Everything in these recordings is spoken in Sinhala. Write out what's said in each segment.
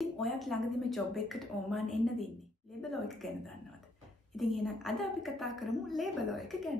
ඔයත් ළඟදිම ජොබ් එකට ඕමාන් එන්න දෙන්නේ ලේබලෝ එක ගැන දන්නවද. ඉතින් එනම් අද අපි කතා කරමු ලේබලෝ එක ගැන.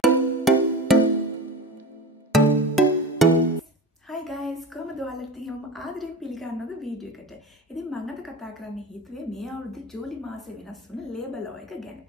හයි ගයිස් කොම දවලටම ආදරෙන් පිළිගන්නද වීඩියෝ එකට ඉතින් මං අද කතා කරන්න හිතුවේ මේ අවුරුදු ජූලි මාසේ වෙනස් වුණ ලේබලෝ එක ගැන.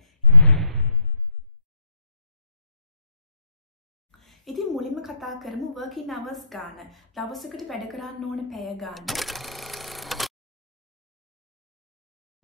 ඉතින් මුලින්ම කතා කරමු working hours ගාන. දවසකට වැඩ කරන්න ඕන පැය ගාන.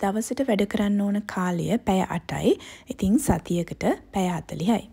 දවසට වැඩ කරන්න ඕන කාලය පැය 8යි. ඉතින් සතියකට පැය 40යි.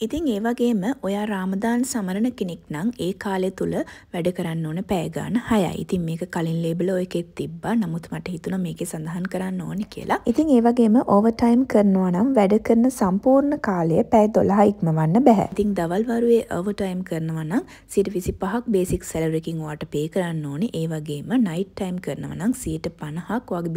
ඉතින් ඒ වගේම ඔයා රාමදාන් සමරන කෙනෙක් නම් ඒ කාලය තුල වැඩ කරන්න ඕන පැය ගාන 6යි. ඉතින් මේක කලින් ලේබල් එකෙත් තිබ්බා. නමුත් මට හිතුණා මේකේ සඳහන් කරන්න ඕනේ කියලා. ඉතින් ඒ වගේම ඕවර් ටයිම් කරනවා නම් වැඩ කරන සම්පූර්ණ කාලය පැය 12 ඉක්මවන්න බෑ. ඉතින් දවල් වරුවේ ඕවර් ටයිම් කරනවා නම් 125ක් බේසික් සැලරි එකකින් ඔයාට පේ කරන්න ඕනේ. ඒ වගේම නයිට් ටයිම් කරනවා නම් 150ක් ඔයාගේ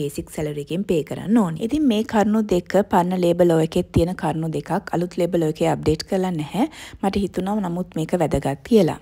බේසික් සැලරි එකෙන් පේ කරන්න ඕනේ. ඉතින් මේ කරුණු දෙක පරණ ලේබල් එකෙත් තියෙන කරුණු දෙකක් අලුත් ලේබල් එකේ අප්ඩේට් කරලා නැහැ මට හිතුනම් නමුත් මේක වැදගත් කියලා.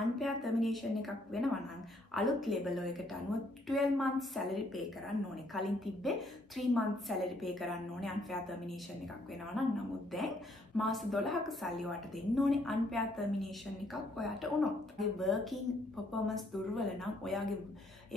අන්පයා තර්මිනේෂන් එකක් වෙනවනම් අලුත් ලෙබලෝ එකට අනුව 12 months salary pay කරන්න ඕනේ. කලින් තිබ්බේ 3 months salary pay කරන්න ඕනේ unfair termination එකක් වෙනවා නම් නමුත් දැන් මාස 12ක සල්ලි වට දෙන්න ඕනේ unfair termination එකක් ඔයාට වුණොත්. ඒ working performance දුර්වල නම් ඔයාගේ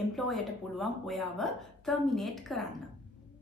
employerට පුළුවන් ඔයාව terminate කරන්න.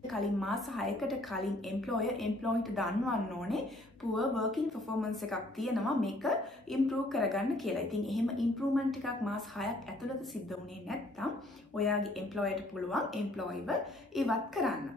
කලින් මාස හයකට කලින් එම්පලෝය එම්පලෝයිට දන්වන්න ඕනේ පුව වර්කින් ෆොෆෝමන්ස් එකක් තියෙනවා මේක ඉම්පරූ කරගන්න කියලා ඉතින් එහෙම ඉම්පරූමන්ට් එකක් මාස හයක් ඇතුළත සිද්ධ වුණේ නැත්තම් ඔයාගේ එම්පලෝයට පුළුවන් එම්පලෝයිව ඉවත් කරන්න.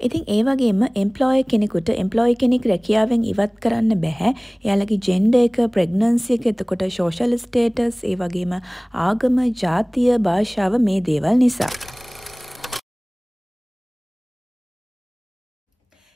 ඉතින් ඒ වගේම එම්පලෝය කෙනෙකුට එම්පලෝයි කෙනෙක් රැකියාවෙන් ඉවත් කරන්න බැහැ එයාලගේ ජෙන්ඩ එක ප්‍රග්නන්සිය එක එතකොට ශෝෂල් ස්ටේටස් ඒ වගේම ආගම ජාතිය භාෂාව මේ දේවල් නිසා.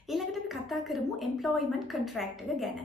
ඊළඟට අපි කතා කරමු එම්පලොයිමන්ට් කොන්ට්‍රැක්ට් එක ගැන.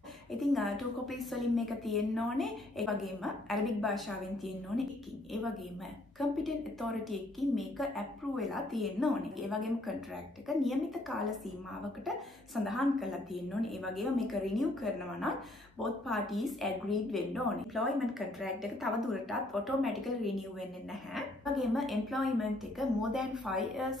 ඉතින් ටූ කොපීස් වලින් මේක තියෙන්න ඕනේ. ඒ වගේම ඇරබික් භාෂාවෙන් තියෙන්න ඕනේ එකකින්. ඒ වගේම කම්පිටන්ට් ඔතොරිටි එකකින් මේක ඇප්‍රූව් වෙලා තියෙන්න ඕනේ. ඒ වගේම කොන්ට්‍රැක්ට් එක නියමිත කාල සීමාවකට සඳහන් කරලා තියෙන්න ඕනේ. ඒ වගේම මේක රිනිව් කරනවා නම් both parties agreed වෙන්න ඕනේ. employment contract එක තව දුරටත් automatically renew වෙන්නේ නැහැ. ඒ වගේම employment එක more than 5 years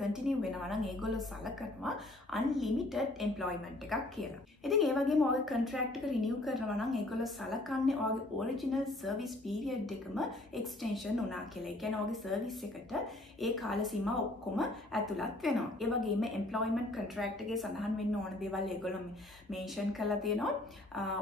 continue වෙනවා නම් ඒගොල්ලෝ සලකනවා unlimited employment එකක් කියලා. ඉතින් ඒ වගේම ඔයගේ contract එක renew කරනවා නම් ඒගොල්ලෝ සලකන්නේ ඔයගේ original service period එකම extension වුණා කියලා. ඒ කියන්නේ ඔයගේ service එකට ඒ කාල සීමාව ඔක්කොම ඇතුළත් වෙනවා. ඒ වගේම employment contract එකේ සඳහන් වෙන්න ඕන දේවල් ඒගොල්ලෝ mention කරලා තියෙනවා.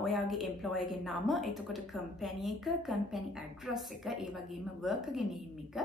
ඔයාගේ employer ගේ නම, එතකොට company එක, company address එක, ඒ වගේම worker ගේ name එක,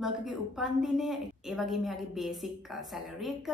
worker ගේ උපන්දිනය, ඒ වගේම එයාගේ basic salary එක,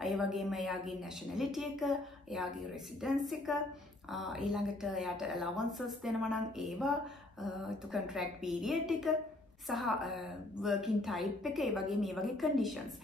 ඒ වගේම එයාගේ nationality එක, එයාගේ residence එක, ඊළඟට එයාට allowances දෙනවා නම් ඒවා, එතකොට contract period එක සහ working type එක, ඒ වගේ මේ වගේ conditions.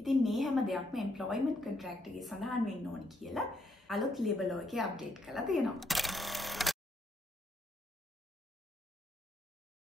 ඉතින් මේ හැම දෙයක්ම employment contract එකේ සඳහන් වෙන්න ඕනි කියලා අලුත් ලේබලෝ එකේ අප්ඩේට් කරලා තියෙනවා.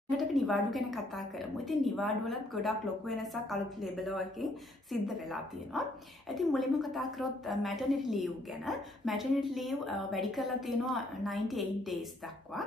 ට නිවාඩු ගැන කතා කරමු ඉතින් නිවාඩුවලත් ගොඩක් ලොකු වෙනසක් අලුත් ලෙබලෝ එකකින් සිද්ධ වෙලා තියෙනවා. ඉතින් මුලින්ම කතා කරොත් මැටර්නිටි ලීව් ගැන. මැටර්නිටි ලීව් වැඩි කරලා තියෙනවා 98 days දක්වා.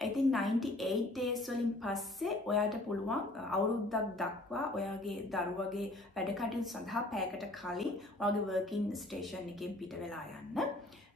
ඉතින් 98 days වලින් පස්සේ ඔයාට පුළුවන් අවුරුද්දක් දක්වා ඔයාගේ දරුවගේ වැඩ කටයුතු සඳහා පැයකට කලින් ඔයාගේ වර්කින් ස්ටේෂන් එකෙන් පිට වෙලා යන්න.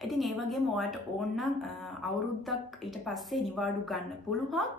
ඉතින් ඒ වගේම ඔයාට ඕනනම් අවුරුද්දක් ඊට පස්සේ නිවාඩු ගන්න පුළුවන්.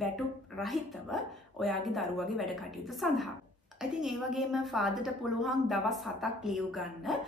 වැටුප් රහිතව ඔයාගේ දරුවගේ වැඩ කටයුතු සඳහා. ඉතින් ඒ වගේම ෆාදට පුළුවන් දවස් හතක් ලියව් ගන්න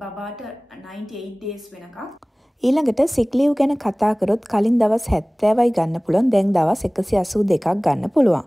බබාට 98 days වෙනකම්. ඊළඟට සික්ලිව් ගැන කතා කරොත් කලින් දවස් 70යි ගන්න පුළුවන් දැන් දවස් 182ක් ගන්න පුළුවන්.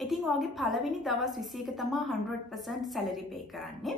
ඉතින් ඔයාගේ පළවෙනි දවස් 21 තමයි 100% සැලරි පේ කරන්නේ.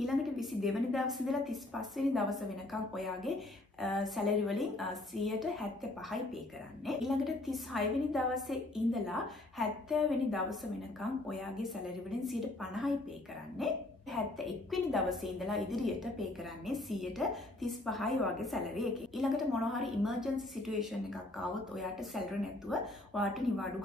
ඊළඟට 22 වෙනි දවස් ඉඳලා 35 වෙනි දවස වෙනකම් ඔයාගේ සැලරි වලින් 175යි පේ කරන්නේ. ඊළඟට 36 වෙනි දවසේ ඉඳලා 70 වෙනි දවස වෙනකම් ඔයාගේ සැලරි වලින් 150යි පේ කරන්නේ. 71 වෙනි දවසේ ඉඳලා ඉදිරියට පේ කරන්නේ 135යි වගේ සැලරි එකකින්. ඊළඟට මොනවා හරි ඉමර්ජන්සි සිටුේෂන් එකක් ආවොත් ඔයාට සැලරි නැතුව ඔයාට නිවාඩු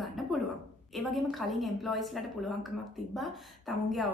ගන්න පුළුවන්. ඒවගේම කලින් එම්පලොයිස්ලට පුළුවන්කමක් තිබ්බා තමුන්ගේ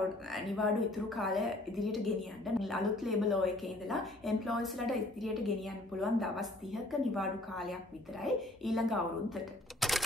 නිවාඩු ඉතුරු කාලය ඉදිරියට ගෙනියන්න අලුත් ලේබලෝ එක ඉඳලා එම්පලොයිස්ලට ඉදිරියට ගෙනියන්න පුළුවන් දවස් තිහක නිවාඩු කාලයක් විතරයි ඊළඟ අවුරුද්දට.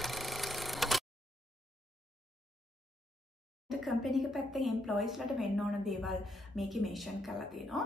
කම්පැනික පැත්තෙන් එම්ප්ලොයිස්ලට වෙන්න ඕන දේවල් මේක මේෂන් කරලා තියෙනවා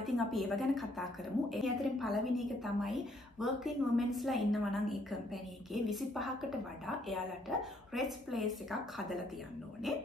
ඉතින් අපි ඒව ගැන කතා කරමු. ඒ අතරින් පළවෙනි එක තමයි වර්කින් වුමන්ස්ලා ඉන්නවා නම් ඒ කම්පැනි එකේ 25කට වඩා එයාලට රෙස් ප්ලේස් එකක් හදලා තියන්න ඕනේ.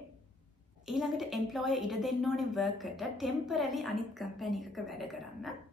ඊළඟට එම්පලෝය ඉඩ දෙන්න ඕනේ වර්කට ටෙම්පරලි අනිත් කම්පැනි එකක වැඩ කරන්න.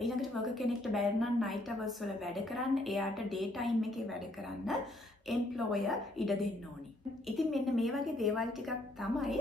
ඊළඟට වර්ක කෙනෙක්ට බැරිනම් නයිට් අවර්ස් වල වැඩ කරන්න එයාට ඩේ ටයිම් එකේ වැඩ කරන්න එම්ප්ලෝය ඉඩ දෙන්න ඕනි. ඉතින් මෙන්න මේ වගේ දේවල් ටිකක් තමයි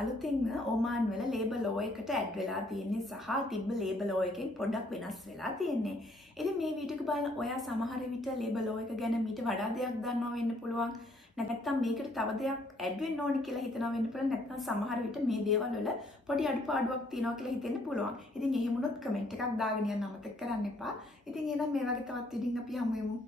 අලුතින්ම ඕමාන් වල ලේබර් ලෝ එකට ඇඩ් වෙලා තියෙන්නේ සහ තිබ්බ ලේබර් ලෝ එකෙන් පොඩ්ඩක් වෙනස් වෙලා තියෙන්නේ. ඉතින් මේ වීඩියෝ එක බලන ඔයා සමහර විට ලේබර් ලෝ එක ගැන මීට වඩා දෙයක් දන්නවා වෙන්න පුළුවන්. නැත්තම් මේකට තව දෙයක් ඇඩ් වෙන්න ඕනි කියලා හිතනවා වෙන්න පුළුවන්. නැත්තම් සමහර විට මේ දේවල් වල පොඩි අඩුපාඩුවක් තියෙනවා කියලා හිතෙන්න පුළුවන්. ඉතින් එහෙම වුණොත් කමෙන්ට් එකක් දාගෙන යන්න අමතක කරන්න එපා. ඉතින් එහෙනම් මේ වගේ තවත් විදිහින් අපි හමු වෙමු.